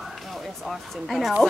Oh, it's Austin. I know.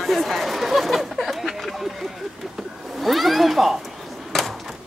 Where's the football?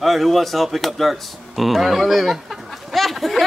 All right, who wants to help pick up darts? Mm-hmm. All right, we're leaving.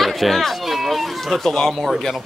No chance. Let the lawnmower get them.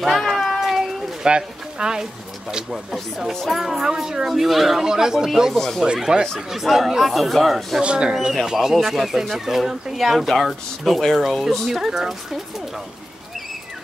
Bye. Bye. Hi. How was your Oh, that's the build place. What? No darts. That's nice. Have all those weapons, but no, no darts, no arrows. Mute girl.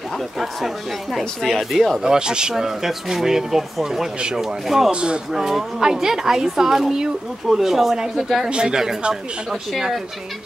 Got that same thing. That's the idea of it. watched the sh- uh, That's where we had to go before we went here. show on Oh, it. man, break. I did. I saw a mute show and I took it for She's not gonna change. Oh, she's not gonna change.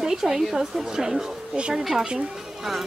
They changed. Those kids changed. They started talking.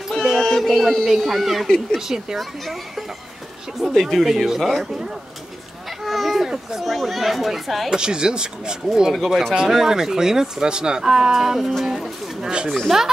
They, have they went to big time therapy. Is she in therapy though? What they do to you, huh? Well, she's in school. School. Wanna go by counseling. town? You're not gonna clean it? But that's not. Um, She needs- no.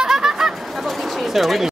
Sarah, we